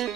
กี่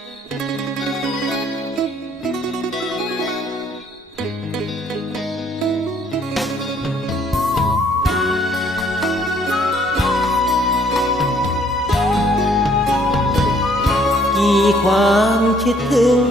ความคิดถึง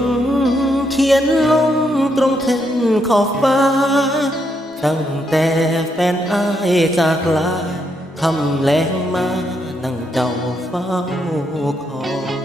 เขียนลงตรงถึงขอบฟ้า ตั้งแต่แฟนอายจากลาคำแรงมานั่งเจ้าเฝ้าคอย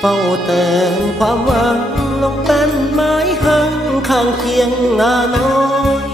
เฝ้าเติมความหวังลงเป็นไม้หังข้างเคียงนาน้อย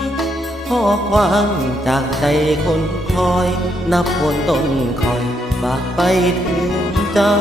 ข้อความจากใจคนคอย นับคนต้นคอยบากไปถึงเจ้า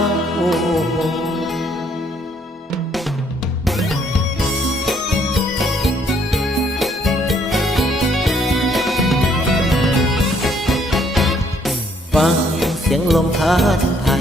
ฟังเสียงลมพัดไทยส่งแรง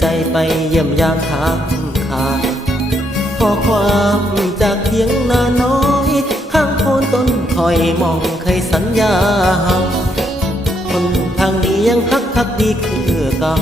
ใจไปเยี่ยมยามทางคาข้อความจากเพียงนาน้อย ข้างโคนต้นคอยมองเคยสัญญาคนทางนี้ยังฮักฮักดีคือเก่า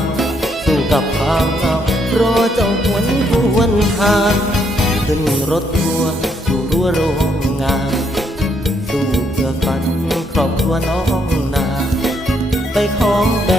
สู้กับความเหงารอเจ้าหวนทวนทางขึ้นรถทัวร์สู่รั้วโรงงานสู้เพื่อฝันครอบครัวน้องนา ไปขอแบ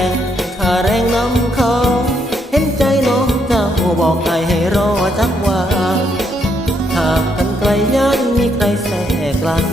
กลัน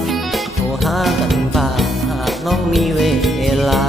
โทรหากันบ้างหากน้องมีเวลา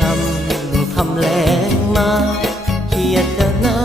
ทำคำแรงมาเขียดจะหน้า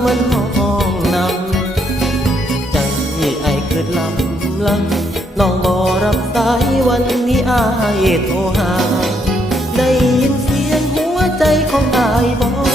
เหมันห้องนำใจไอ้คืดลำลำน้องบอรับสายวันนี้อายโทรหา ได้ยินเสียงหัวใจของอายบอก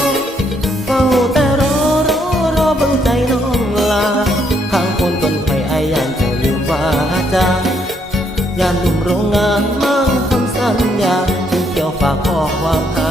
ญาถึงเกี่ยวฝากข้อความหา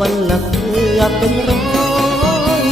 วันละเกือบเป็นร้อย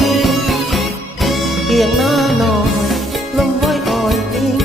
เพียงหน้าน้อยลมว้อยอ่อยอิง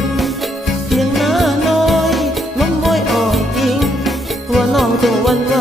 เพียงหน้าน้อยลมว้อยอ่อยอิงหัวน้องจงวันไหว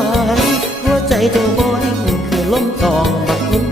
หัวใจจงบ่อยคือลมตองบักยิ้ม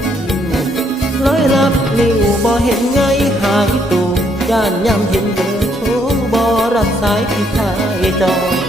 ลอยรับนิ้วบ่เห็นไงหายตูย่านยำเห็นเบอร์โทรบ่รับสายที่ทายจอย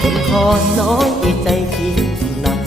คนคอนน้อยใจคิดหนัก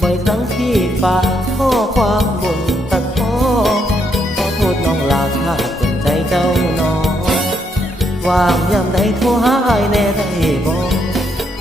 บ่อยครั้งที่ฝากข้อความบนตัดพ้อขอโทษน้องลาถ้าคนใจเจ้าน้องวางยามใดโทรหาอายแน่ได้บอก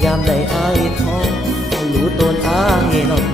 ยามใดอายท้องรู้ตนอายน้อง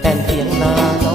แทนเพียงนาน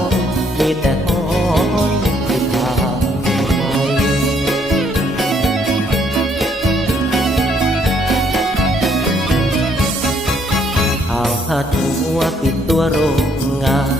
ปิดตัวโรงงาน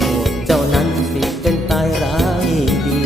พวกเจ้านั้นสิเป็นตายร้ายดี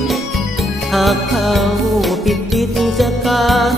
หากเขาปิดกิจการ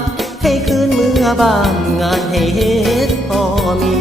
ให้คืนเมื่อบ้านงานให้เฮ็ดพอมี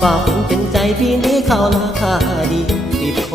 ฝ่าฝนเป็นใจพี่นี้เขาราคาดีติดโค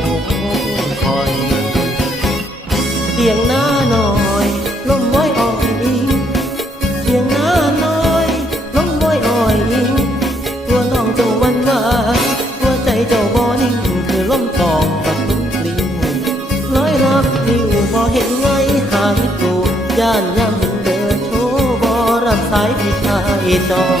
เห็นไงหายตัวย่านยามเห็นเบอร์โทรบ่รับสายที่ชายจอง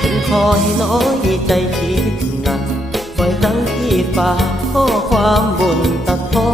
ถึงคอยน้อยใจคิดหนักบ่อยครั้งที่ฝากข้อความบนตัดพ้อ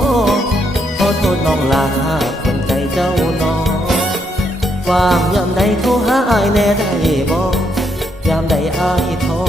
ขอโทษน้องลาคนใจเจ้าน้องว่างยามใดโทรหาอายแน่ได้บอกยามใดอายท้อ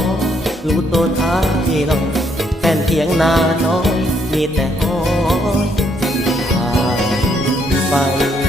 รู้ตนอายน้องแฟนเพียงนาน้อยมีแต่ห้อย ไป